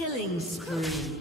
Killing spree.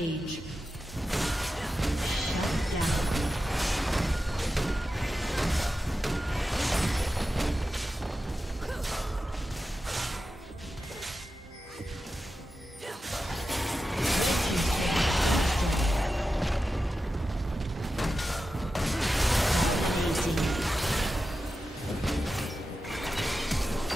Rampage.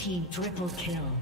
Team triple kill.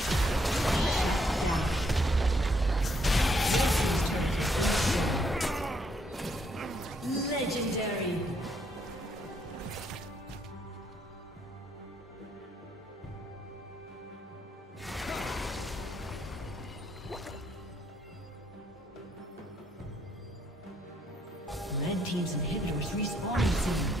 Team's inhibitors respawning soon.